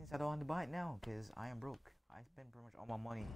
since I don't want to buy it now because I am broke. I spend pretty much all my money.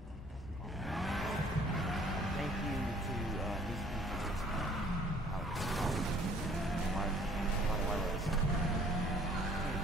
Thank you to uh, these people for this. Out. Why? Why? Why?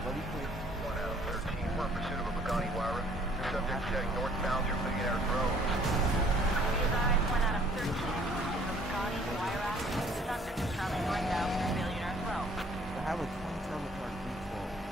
Bloody quick. One out of 13. We're in pursuit of a Pagani Huayra. Subject check northbound through Millionaire Road. Be advised, one out of 13 in pursuit of Pagani Huayra. Subject is traveling northbound through Billionaire's Row. I have a twin turbo car V12.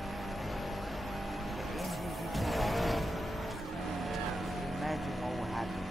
The AMG V12. Imagine what would happen.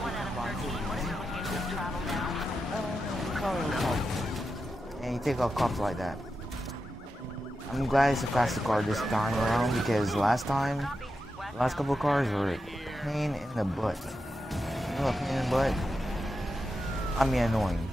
One out of 13, what is your location of travel now? And you take out cops like that. I'm glad it's a faster car this time around because last time, last couple cars were a pain in the butt. You know a pain in the butt? I mean annoying.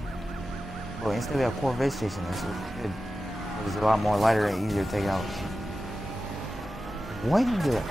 But instead we have Corvette chasing us, which good. It was a lot more lighter and easier to take out. What the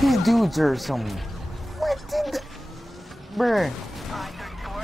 these dudes are some what did the bruh I-34 and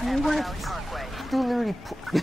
What? Dude literally.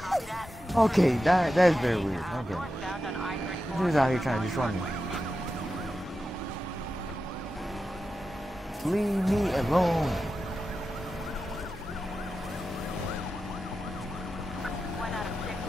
Okay, that that's very weird. Okay. Northbound on I-34. Dude's out here trying to destroy me. Leave me alone.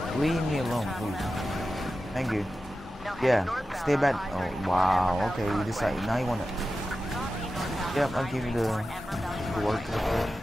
Is Leave me alone, please. Thank you. Yeah, stay back. Oh, wow. Okay, you decide. Now you wanna. Yep, I'll give you the, I-34 Amber the work.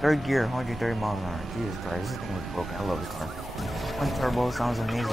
Third gear, 130 miles an hour. Jesus Christ, this thing was broken. I love this car. One turbo sounds amazing.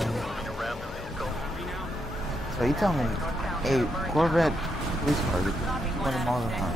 So you tell me, a Corvette police car with 200 miles an hour,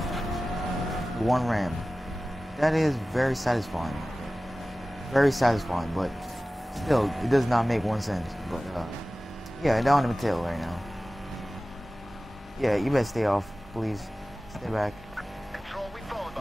one Ram, that is very satisfying. Very satisfying, but still, it does not make one sense. But uh, yeah, down in the tail right now. Yeah, you better stay off, please. Stay back.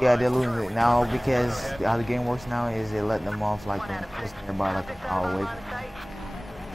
Yeah, they're losing it now because how the game works now is they let them off like close 16, nearby, like traffic away,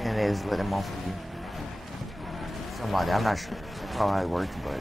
and they just let them off with you. That. I'm not sure. That's how it works, but.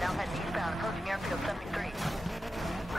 Now head eastbound, approaching airfield 73.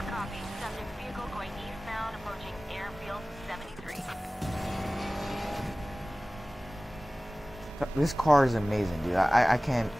Copy. Subject vehicle going eastbound, approaching airfield 73. This car is amazing, dude. I, I can't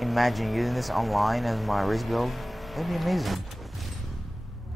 imagine using this online as my race build. It'd be amazing.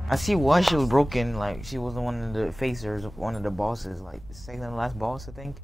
I see why she was broken. Like she was one of the facers, one of the bosses, like the second and last boss, I think,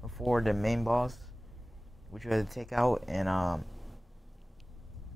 before the main boss, which we had to take out. And um,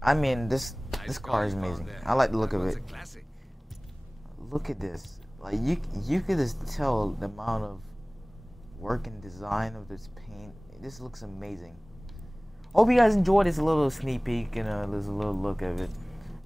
I mean this this car is amazing. I like the look of it. Look at this. Like you you could just tell the amount of work and design of this paint. This looks amazing. Hope you guys enjoyed this little sneak peek and uh, this little look of it.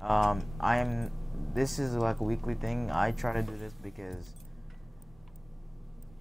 Um, I am. This is like a weekly thing. I try to do this because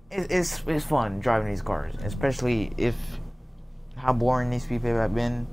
it, it's it's fun driving these cars, especially if how boring these people have been.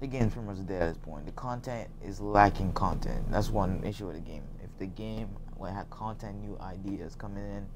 The game's pretty much dead at this point. The content is lacking content. That's one issue with the game. If the game have content, new ideas coming in,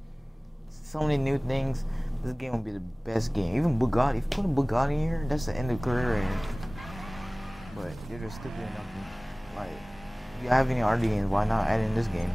so many new things, this game will be the best game. Even Bugatti, if you put a Bugatti in here, that's the end of career. And, but they're just stupid enough. To, like, if you have any RD games, why not add in this game?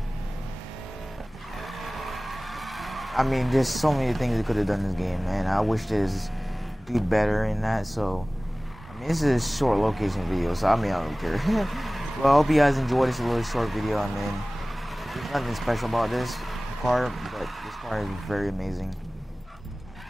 I mean, there's so many things they could have done in this game, man. I wish this do better in that. So, I mean, this is a short location video, so I mean, I don't care. well, I hope you guys enjoyed this little short video. I mean, there's nothing special about this car, but this car is very amazing.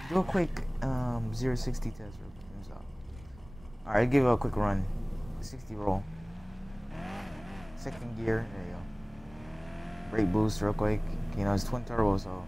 Do a quick um, 060 test real quick. Alright, give it a quick run. 60 roll. Second gear, there you go. Brake boost real quick. You know, it's twin turbo, so.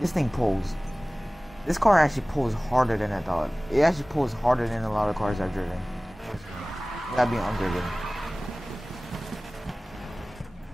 This thing pulls. This car actually pulls harder than I thought. It actually pulls harder than a lot of cars I've driven. Gotta be undriven.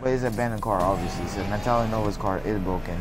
But it's an abandoned car, obviously. So Natalia Nova's car is broken.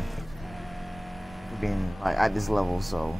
Being like at this level, so.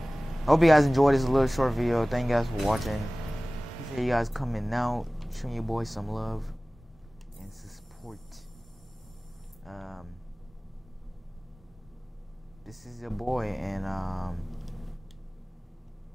Hope you guys enjoyed this little short video. Thank you guys for watching. Appreciate you guys coming out, showing your boys some love and support. Um, this is your boy, and um,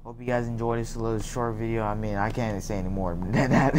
Hope you guys enjoyed this little short video. I mean, I can't say any more than that.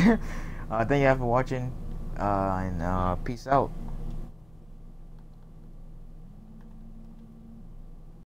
uh, thank you guys for watching, uh, and uh, peace out.